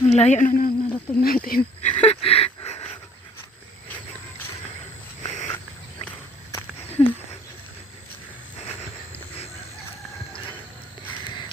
Ang layo na nang narating natin.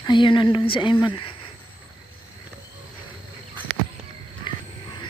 Ayun, nandun si Ayman.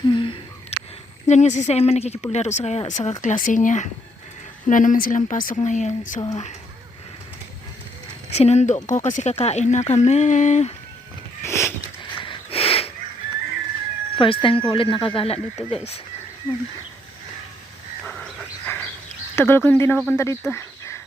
Hmm. Diyan kasi si Ayman nakikipaglaro sa, sa kaklase niya. Wala naman silang pasok ngayon. So, sinundo ko kasi kakain na kami. First time ko ulit nakagala dito guys. Tagal ko hindi nakapunta dito.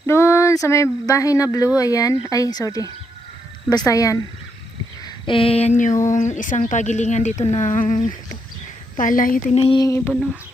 Doon sa may bahay na blue, ayan. Ay, sorry. Basta yan. Eh, yung isang pagilingan dito ng palay. Tingnan niyo yung ibon, no.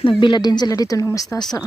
Nagbila din sila dito ng mustasa.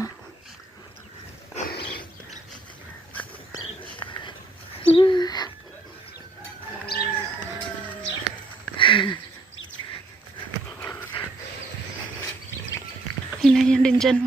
Hinayan din dyan.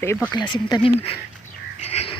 iba klaseng tanim.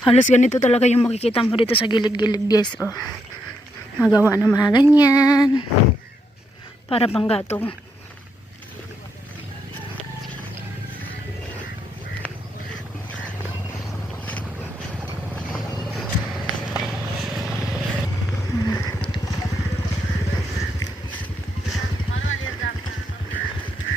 Halos ganito talaga yung makikita mo dito sa gilid-gilid guys. Oh. Magawa ng mga ganyan. Para bang gatong.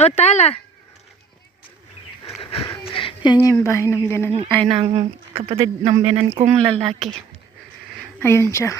o, tala! Yan yung bahay ng binan, ay ng kapatid ng binan kong lalaki. Ayun siya.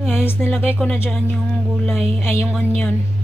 Guys, nilagay ko na dyan yung gulay, ay yung onion.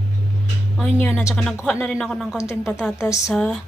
Onion, at saka nagkuha na rin ako ng konting patatas sa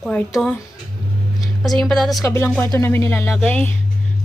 kwarto. Kasi yung patatas kabilang kwarto namin nilalagay.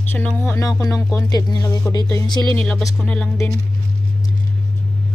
So, nanghuha na ako ng konti at nilagay ko dito. Yung sili, nilabas ko na lang din.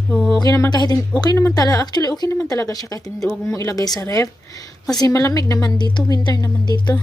So, okay naman kahit, okay naman talaga, actually okay naman talaga siya kahit hindi, wag mo ilagay sa ref. Kasi malamig naman dito, winter naman dito.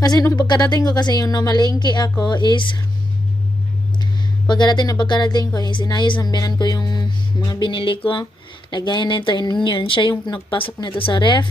Kasi nung pagkarating ko kasi yung namalengke ako is pagkarating na pagkarating ko is inayos ang binan ko yung mga binili ko lagayan na ito yun. Siya yung nagpasok nito sa ref.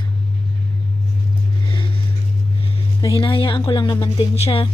So, hinahayaan ko lang naman din siya.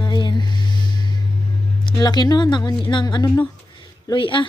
Ayan. Ang laki no ng, ng ano no loy ah.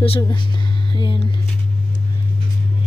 Susug ayan.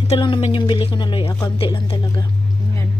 Ito lang naman yung bili ko na loy ah. Konti lang talaga ayan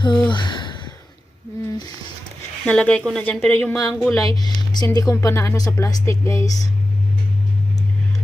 Huh. Mm. Nalagay ko na dyan. Pero yung mga gulay, hindi ko pa naano sa plastic, guys.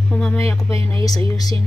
Kung mamaya ko pa yun ayos-ayusin.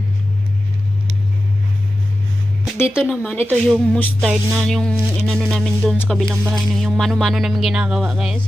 Dito naman, ito yung mustard na yung inano namin doon sa kabilang bahay. Yung mano-mano namin ginagawa, guys.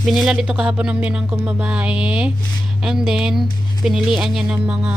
Binilan ito kahapon ng binang kong babae. And then, pinilian niya ng mga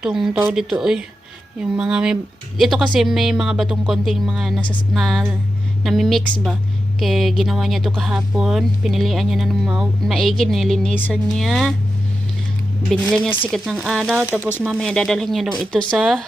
itong tao dito, uy, yung mga may, ito kasi may mga batong konting mga nasa, na, namimix ba, kaya ginawa niya to kahapon, pinilian niya na ng ma- maigid, nilinisan niya, binili niya sikat ng araw, tapos mamaya dadalhin niya daw ito sa,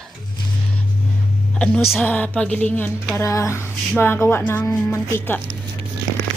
ano, sa pagilingan, para magawa ng mantika.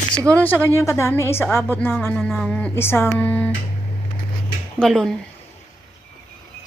Siguro sa kanyang kadami ay sa abot ng ano ng isang galon.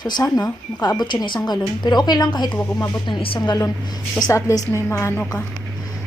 So sana makaabot siya ng isang galon. Pero okay lang kahit wag umabot ng isang galon. Basta at least may maano ka.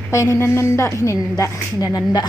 Kaya hinananda, hinanda, hinananda.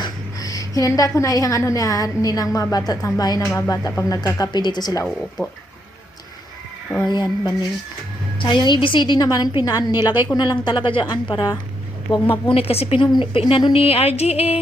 Hinanda ko na yung ano na, nilang mga bata, tambayan na mga bata pag nagkakape dito sila uupo. O yan, banig. Tsaka yung ABCD naman, pinaan, nilagay ko na lang talaga dyan para wag mapunit kasi pinum, pinano ni RG eh.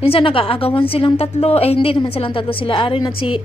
Minsan nag-aagawan silang tatlo. Eh, hindi naman silang tatlo. Sila Arin at si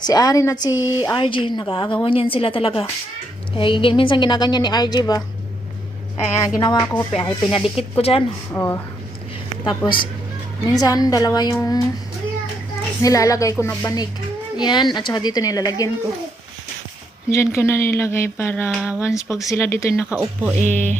si Arin at si RG. Nag-aagawan yan sila talaga. Kaya gin- minsan ginaganyan ni RG ba? Kaya ginawa ko, ay pinadikit ko dyan. Oh. Tapos, minsan dalawa yung nilalagay ko na banig. Yan, at saka dito nilalagyan ko. Diyan ko na nilagay para once pag sila dito nakaupo eh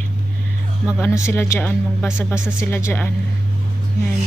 mag ano sila dyan, magbasa-basa sila dyan. Yan.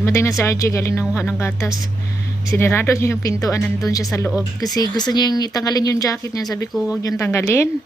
Dumating na si RJ, galing nanguha ng gatas. Sinirado niya yung pintuan, nandun siya sa loob. Kasi gusto niya yung tanggalin yung jacket niya. Sabi ko, huwag niyang tanggalin.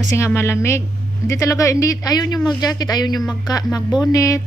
Kasi nga malamig. Hindi talaga, hindi, ayaw niyo mag-jacket, ayaw niyo magka, mag-bonnet.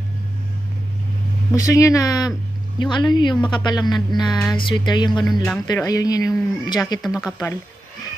Gusto niya na, yung alam niyo, yung makapal lang na, na sweater, yung ganun lang. Pero ayaw niya yung jacket na makapal.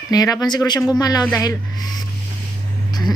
Nahirapan siguro siyang gumalaw dahil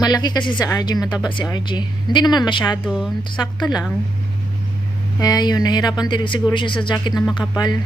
malaki kasi sa RG, mataba si RG. Hindi naman masyado, sakto lang. Kaya yun, nahirapan siguro siya sa jacket na makapal.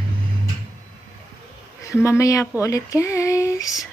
Mamaya po ulit guys.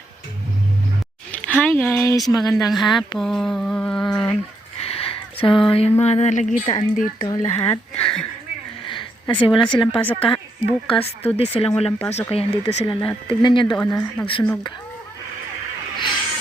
Hi guys, magandang hapon. So, yung mga nalagitaan dito, lahat. Kasi wala silang pasok ka, bukas, today silang walang pasok, kaya dito sila lahat. Tignan nyo doon, oh, nagsunog.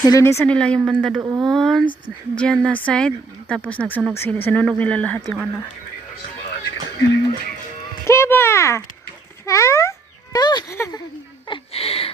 Nilinisan nila yung banda doon, dyan na side, tapos nagsunog sila, sinunog nila lahat yung ano. Hmm. Keba! Ha?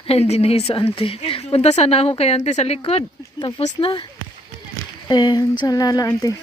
Hindi na sa ante. Punta sana ako kay ante sa likod. Tapos na. Eh, sa lala ante.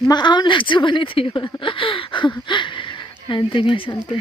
Maaon lang sa baniti. ante nga sa ante.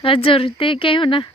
Ajor, take kayo na.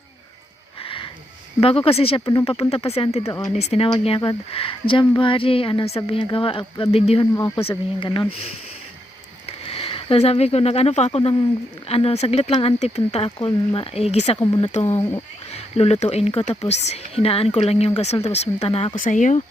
Bago kasi siya, nung papunta pa si auntie doon, is tinawag niya ako, Jambari, ano, sabi niya, gawa, videohan mo ako, sabi niya, ganon. So, sabi ko, nag-ano pa ako ng, ano, saglit lang auntie, punta ako, ma- eh, gisa ko muna tong lulutuin ko, tapos hinaan ko lang yung gasol, tapos punta na ako sa iyo.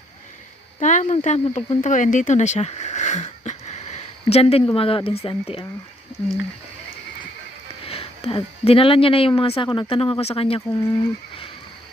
Tamang tama, pagpunta ko, andito na siya. Diyan din gumagawa din si auntie. Oh. Mm. Dinala niya na yung mga sako. Nagtanong ako sa kanya kung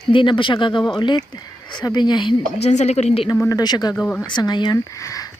hindi na ba siya gagawa ulit. Sabi niya, dyan sa likod, hindi na muna daw siya gagawa sa ngayon.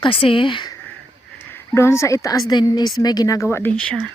Kasi, doon sa itaas din is may ginagawa din siya.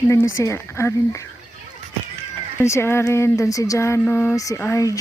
Doon niya si Arin. Doon si Arin, doon si Jano, si RG.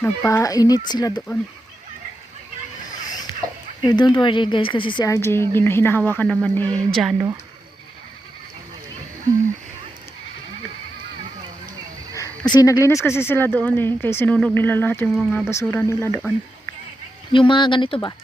Nagpainit sila doon. Eh, don't worry guys kasi si RJ hinahawakan naman ni Jano. Hmm. Kasi naglinis kasi sila doon eh. Kaya sinunog nila lahat yung mga basura nila doon. Yung mga ganito ba?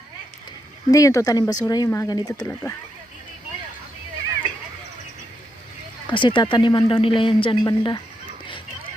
Hindi yung totaling basura, yung mga ganito talaga. Kasi tataniman daw nila yan dyan banda.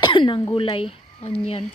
ng gulay. Onion.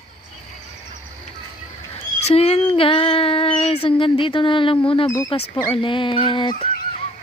So yun guys, hanggang dito na lang muna bukas po ulit.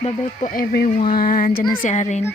Bye bye po everyone. Diyan na si Arin.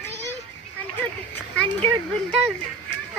Hundred, hundred, buntag.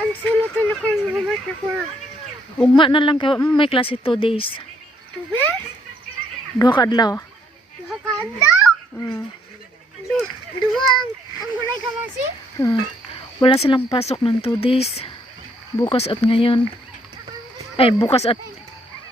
Ang sunod na ko yung gumat na ko. Ugma na lang kayo. Mm, May klase 2 days. Tubi? Duha ka adlaw. Duha ka adlaw? Du duha ang, ang gulay ka masi? uh, wala silang pasok ng 2 days. Bukas at ngayon. Ay, bukas at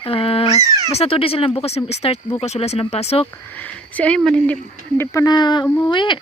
ah, basta 2 days silang bukas start bukas wala silang pasok. Si Ayman hindi hindi pa na umuwi.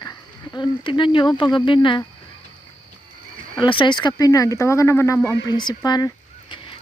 Ah, tignan niyo oh, paggabi na. Alas 6 kape na. Gitawagan naman namo ang principal.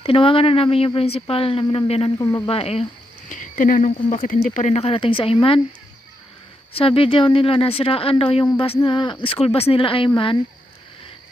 Tinawagan na namin yung principal namin ng biyanan kong babae. Tinanong kung bakit hindi pa rin nakarating sa Ayman. Sabi daw nila nasiraan daw yung bus na school bus nila Ayman.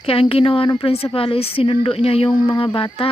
Kaya ang ginawa ng principal is sinundo niya yung mga bata.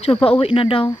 So pauwi na daw.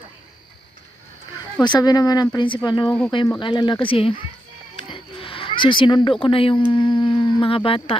O sabi naman ng principal na huwag ko kayo mag-alala kasi so sinundo ko na yung mga bata.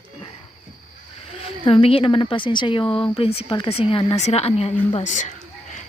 So, humingi naman ng pasensya yung principal kasi nga nasiraan nga yung bus.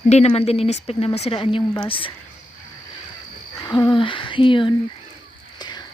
Hindi naman din in-expect na masiraan yung bus. Ah, yun.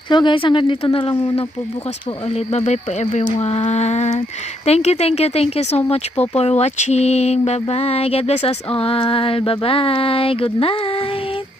So guys, hanggang dito na lang muna po. Bukas po ulit. Bye-bye po everyone. Thank you, thank you, thank you so much po for watching. Bye-bye. God bless us all. Bye-bye. Good night.